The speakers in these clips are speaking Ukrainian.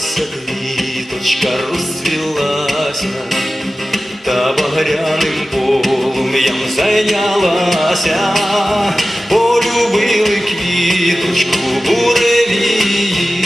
розцвілася квіточка, розцвілася, та багряним полум'ям зайнялася, полюбили квіточку буревії,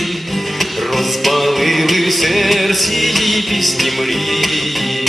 розпалили в серці її пісні мрії,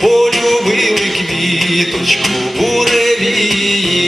полюбили квіточку буревії,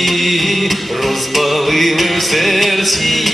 розпалили в серці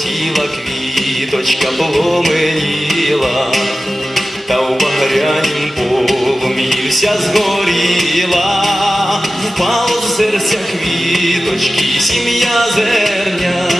тріпотіла квіточка пломеніла, та у багрянім полум'ї вся згоріла, впало з серця квіточки, сім'я зерня,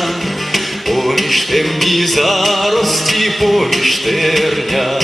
поміж темні зарості, поміж терня,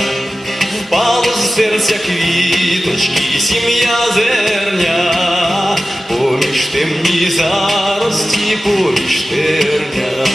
впало з серця квіточки, сім'я зерня, поміж темні зарості, поміж терня.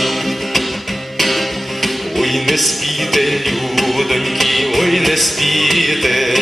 Не спіте, людоньки, ой, не спіте,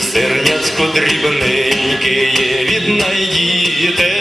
зерняцько дрібненьке є, віднайдіте,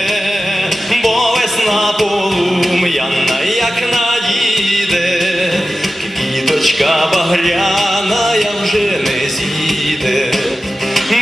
бо весна полум'яна, як надійде, квіточка багряна я вже не зійде,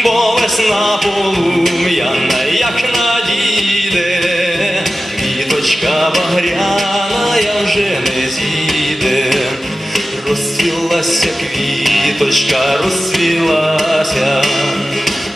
бо весна полум'яна, як надійде, квіточка багряна квіточка, розцвілася,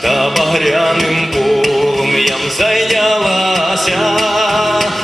та багряним полум'ям зайнялася,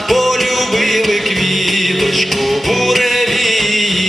полюбили квіточку буревії,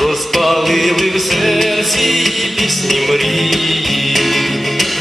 розпалили в серці пісні мрії,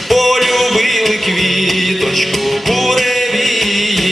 полюбили квіточку буревії,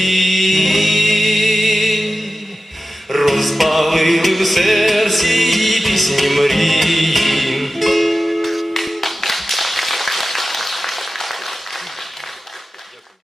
розпалили в серці